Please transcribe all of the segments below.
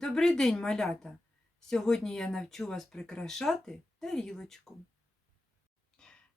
Добрий день, малята! Сьогодні я навчу вас прикрашати тарілочку.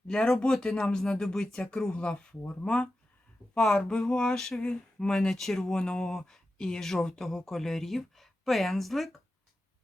Для роботи нам знадобиться кругла форма, фарби гуашеві, в мене червоного і жовтого кольорів, пензлик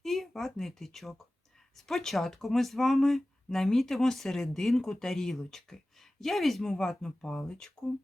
і ватний тичок. Спочатку ми з вами намітимо серединку тарілочки. Я візьму ватну паличку,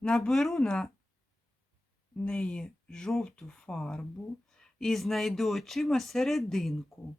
наберу на неї жовту фарбу і знайду очима серединку.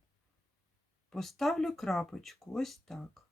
Поставлю крапочку ось так.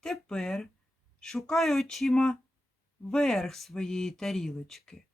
Тепер шукаю очима верх своєї тарілочки.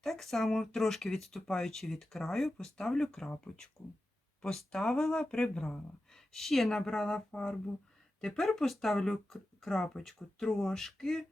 Так само, трошки відступаючи від краю, поставлю крапочку. Поставила, прибрала. Ще набрала фарбу. Тепер поставлю крапочку трошки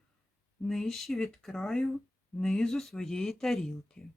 нижче від краю низу своєї тарілки.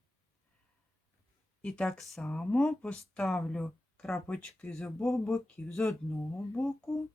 І так само поставлю крапочки з обох боків, з одного боку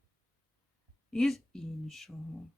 і з іншого.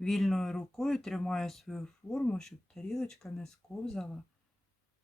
Вільною рукою тримаю свою форму, щоб тарілочка не сковзала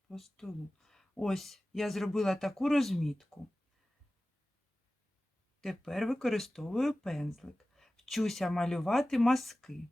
по столу. Ось я зробила таку розмітку. Тепер використовую пензлик. Вчуся малювати маски.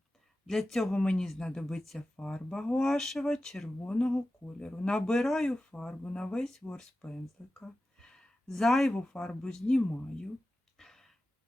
Для цього мені знадобиться фарба гуашева червоного кольору. Набираю фарбу на весь ворс пензлика, зайву фарбу знімаю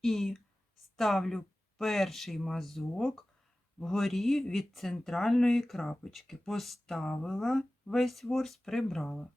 і ставлю перший мазок вгорі від центральної крапочки. Поставила весь ворс, прибрала.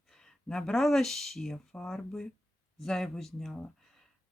Набрала ще фарби, зайву зняла.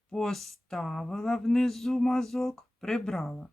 Поставила внизу мазок, прибрала.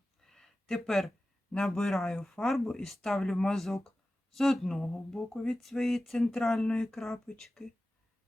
Тепер набираю фарбу і ставлю мазок з одного боку від своєї центральної крапочки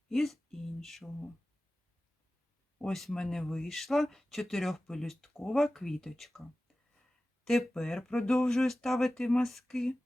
і з іншого. Ось в мене вийшла чотирьохпелюсткова квіточка. Тепер продовжую ставити мазки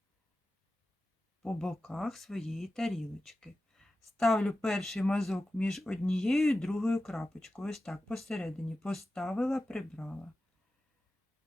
по боках своєї тарілочки. Ставлю перший мазок між однією і другою крапочкою. Ось так посередині поставила, прибрала.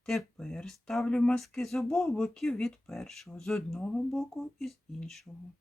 Тепер ставлю маски з обох боків від першого, з одного боку і з іншого.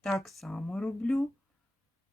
Так само роблю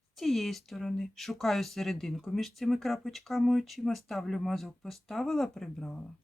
з цієї сторони. Шукаю серединку між цими крапочками очима, ставлю мазок, поставила, прибрала.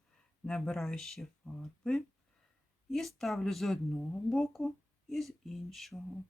Набираю ще фарби і ставлю з одного боку і з іншого.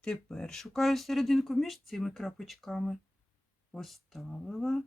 Тепер шукаю серединку між цими крапочками. Поставила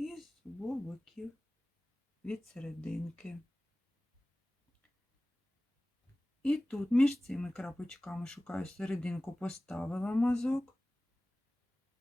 і з обох боків від серединки. І тут між цими крапочками шукаю серединку, поставила мазок,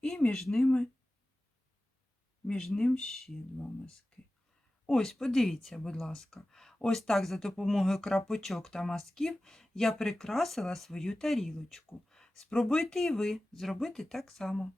і між ними, між ним ще два мазки. Ось, подивіться, будь ласка, ось так за допомогою крапочок та мазків я прикрасила свою тарілочку. Спробуйте і ви зробити так само.